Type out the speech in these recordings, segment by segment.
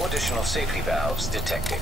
Operational safety valves detected.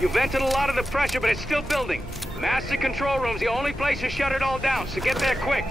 You vented a lot of the pressure, but it's still building. Master control room's the only place to shut it all down, so get there quick.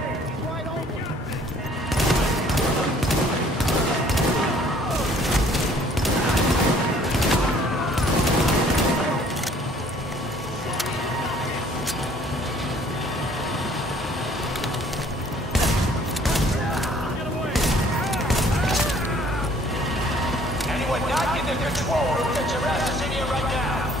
Not in the control room, get your asses in here right now.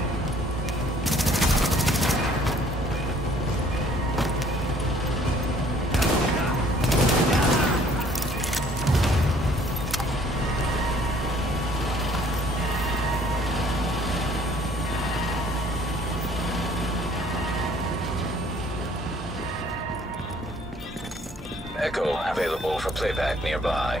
For playback nearby.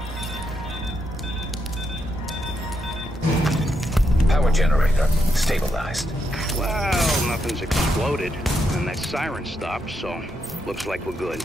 Power generator stabilized. Well, nothing's exploded, and that siren stopped, so looks like we're good.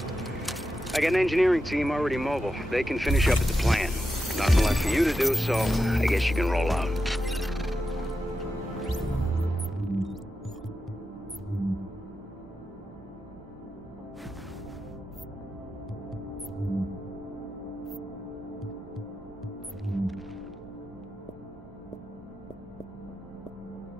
I got an engineering team already mobile. They can finish up at the plan. Nothing left for you to do, so I guess you can roll out.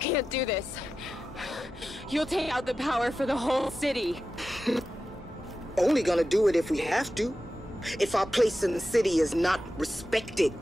You can't do this. You'll take out the power for the whole city. Only gonna do it if we have to. If our place in the city is not respected.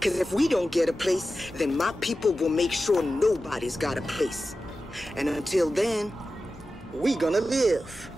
Cause if we don't get a place, then my people will make sure nobody's got a place. And until then, we gonna live.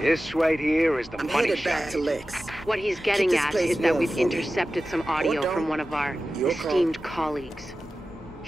This right here is the I'm money headed shot. back to Lex. What he's getting at is that we've for me. intercepted some audio from one of our Your call. esteemed colleagues.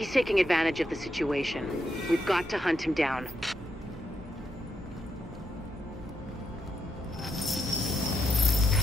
He's taking advantage of the situation. We've got to hunt him down.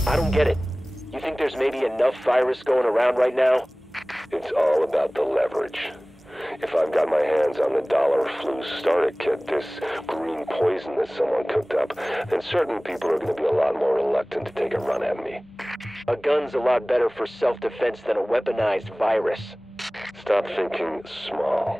I don't get it. You think there's maybe enough virus going around right now? It's all about the leverage. If I've got my hands on the dollar flu starter kit, this green poison that someone cooked up, then certain people are going to be a lot more reluctant to take a run at me. A gun's a lot better for self-defense than a weaponized virus. Stop thinking small.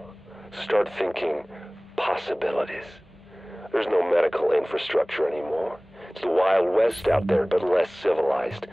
Start thinking possibilities. There's no medical infrastructure anymore. It's the Wild West out there, but less civilized.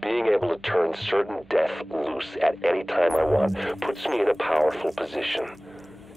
Being able to turn certain death loose at any time I want puts me in a powerful position.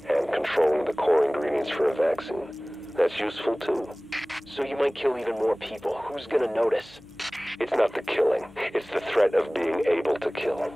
And controlling the core ingredients for a vaccine. That's useful too. So you might kill even more people. Who's gonna notice? It's not the killing, it's the threat of being able to kill.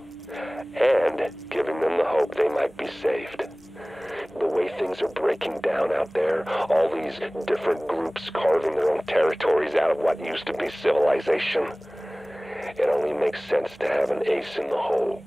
And giving them the hope they might be saved. The way things are breaking down out there, all these different groups carving their own territories out of what used to be civilization. It only makes sense to have an ace in the hole.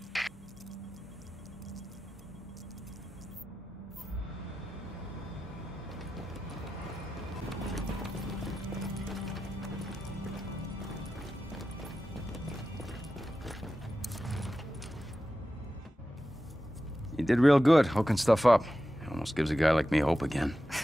You did real good hooking stuff up. It almost gives a guy like me hope again.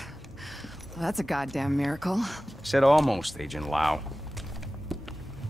Well, that's a goddamn miracle. Said almost, Agent Lau.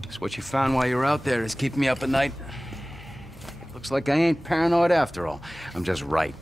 Guess what you found while you were out there is keeping me up at night. Looks like I ain't paranoid after all. I'm just right.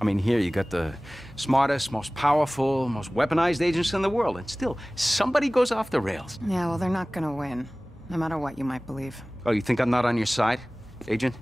I mean, here you got the smartest, most powerful, most weaponized agents in the world, and still, somebody goes off the rails. Yeah, well, they're not gonna win. No matter what you might believe. Oh, you think I'm not on your side, Agent?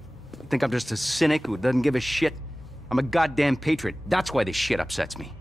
Think I'm just a cynic who doesn't give a shit? I'm a goddamn patriot. That's why this shit upsets me.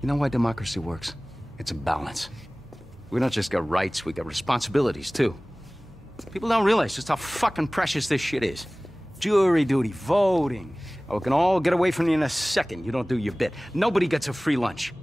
You know why democracy works? It's a balance. We don't just got rights, we got responsibilities, too. People don't realize just how fucking precious this shit is. Jury duty, voting. Oh, we can all get away from you in a second. You don't do your bit. Nobody gets a free lunch.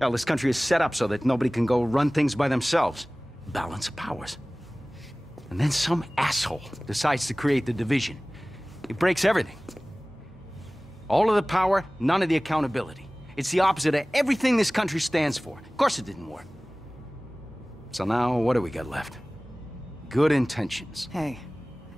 Hell, this country is set up so that nobody can go run things by themselves. Balance of powers. And then some asshole decides to create the division. It breaks everything. All of the power, none of the accountability. It's the opposite of everything this country stands for. Of course it didn't work. So now, what do we got left? Good intentions. Hey,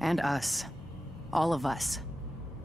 and us. All of us.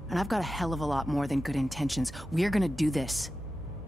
And I've got a hell of a lot more than good intentions. We're gonna do this.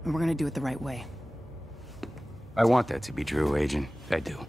And we're gonna do it the right way. I want that to be true, Agent. I do.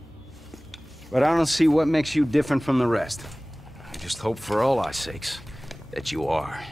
But I don't see what makes you different from the rest. I just hope for all our sakes that you are.